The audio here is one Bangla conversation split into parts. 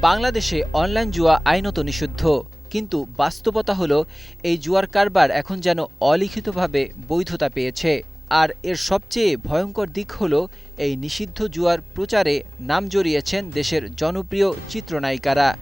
বাংলাদেশে অনলাইন জুয়া আইনত নিষিদ্ধ। কিন্তু বাস্তবতা হলো, এই জুয়ার কারবার এখন যেন অলিখিতভাবে বৈধতা পেয়েছে। আর এর সবচেয়ে ভয়ঙ্কর দিক হলো, এই নিষিদ্ধ জুয়ার প্রচারে নাম জড়িয়েছেন দেশের জনপ্রিয় চিত্রনায়িকারা।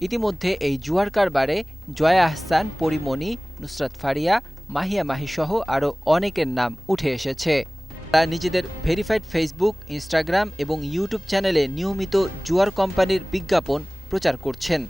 ইতিমধ্যে এই জুয়ার কারবারে জয়া আহসান পরিমণি নুসরাত ফারিয়া, মাহিয়া মাহিসহ আরও অনেকের নাম উঠে এসেছে। তারা নিজেদের ভেরিফাইড ফেসবুক ইনস্টাগ্রাম এবং ইউটিউব চ্যানেলে নিয়মিত জুয়ার কোম্পানির বিজ্ঞাপন প্রচার করছেন।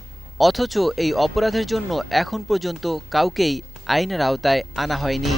অথচ এই অপরাধের জন্য এখন পর্যন্ত কাউকেই আইনের আওতায় আনা হয়নি।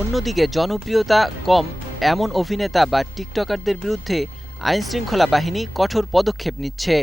অন্যদিকে জনপ্রিয়তা কম, এমন অভিনেতা বা টিকটকারদের বিরুদ্ধে আইনশৃঙ্খলা বাহিনী কঠোর পদক্ষেপ নিচ্ছে।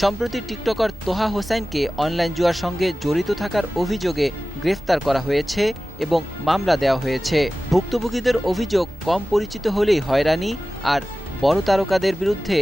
সম্প্রতি টিকটকার তোহা হোসাইনকে অনলাইন জুয়ার সঙ্গে জড়িত থাকার অভিযোগে গ্রেফতার করা হয়েছে এবং মামলা দেওয়া হয়েছে। ভুক্তভোগীদের অভিযোগ কম পরিচিত হলেই হয়রানি আর বড় তারকাদের বিরুদ্ধে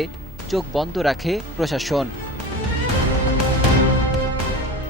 চোখ বন্ধ রাখে প্রশাসন।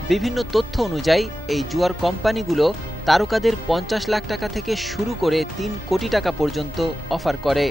বিভিন্ন তথ্য অনুযায়ী, এই জুয়ার কোম্পানিগুলো তারকাদের পঞ্চাশ লাখ টাকা থেকে শুরু করে তিন কোটি টাকা পর্যন্ত অফার করে।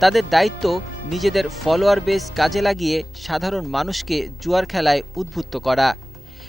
তাদের দায়িত্ব নিজেদের ফলোয়ার বেস কাজে লাগিয়ে সাধারণ মানুষকে জুয়ার খেলায় উদ্বুদ্ধ করা।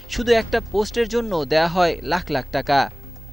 শুধু একটা পোস্টের জন্য দেয়া হয় লাখ লাখ টাকা।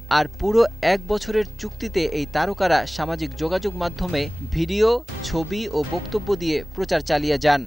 আর পুরো এক বছরের চুক্তিতে এই তারকারা সামাজিক যোগাযোগ মাধ্যমে ভিডিও ছবি ও বক্তব্য দিয়ে প্রচার চালিয়ে যান।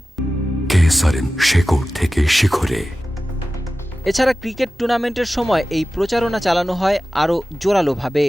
শেকড় থেকে শিখরে। এছাড়া ক্রিকেট টুর্নামেন্টের সময় এই প্রচারণা চালানো হয় আরও জোরালোভাবে।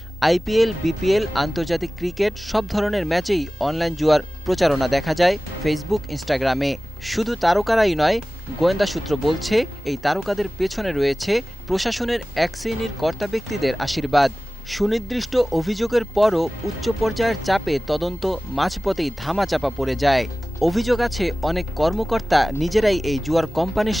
আইপিএল, বিপিএল, আন্তর্জাতিক ক্রিকেট সব ধরনের ম্যাচেই অনলাইন জুয়ার প্রচারণা দেখা যায় ফেসবুক, ইনস্টাগ্রামে। শুধু তারকারাই নয়, গোয়েন্দা সূত্র বলছে, এই তারকাদের পেছনে রয়েছে প্রশাসনের এক শ্রেণির কর্তা ব্যক্তিদের আশীর্বাদ। সুনির্দিষ্ট অভিযোগের পরও উচ্চ পর্যায়ের চাপে তদন্ত মাঝপথেই ধামাচাপা পড়ে যায়। অভিযোগ আছে, অনেক কর্মকর্তা নিজেরাই এই জুয়ার কোম্পানির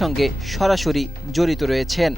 সঙ্গে সরাসরি জড়িত রয়েছেন।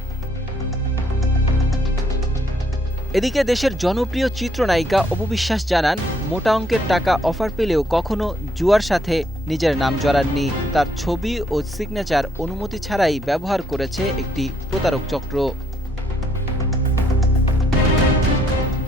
এদিকে দেশের জনপ্রিয় চিত্রনায়িকা অপবিশ্বাস জানান, মোটা অঙ্কের টাকা অফার পেলেও কখনো জুয়ার সাথে নিজের নাম জড়াননি। তার ছবি ও সিগনেচার অনুমতি ছাড়াই ব্যবহার করেছে একটি প্রতারক চক্র।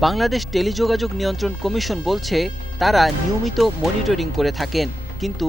বাংলাদেশ টেলিযোগাযোগ নিয়ন্ত্রণ কমিশন বলছে, তারা নিয়মিত মনিটরিং করে থাকেন, কিন্তু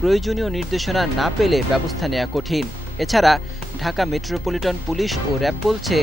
প্রয়োজনীয় নির্দেশনা না পেলে ব্যবস্থা নেওয়া কঠিন। এছাড়া ঢাকা মেট্রোপলিটন পুলিশ ও র্যাব বলছে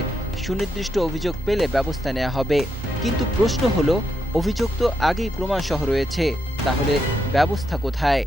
সুনির্দিষ্ট অভিযোগ পেলে ব্যবস্থা নেওয়া হবে। কিন্তু প্রশ্ন হলো, অভিযোগ তো আগেই প্রমাণসহ রয়েছে, তাহলে ব্যবস্থা কোথায়?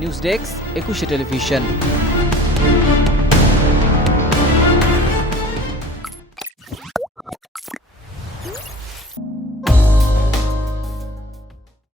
News desk, Ekushey television.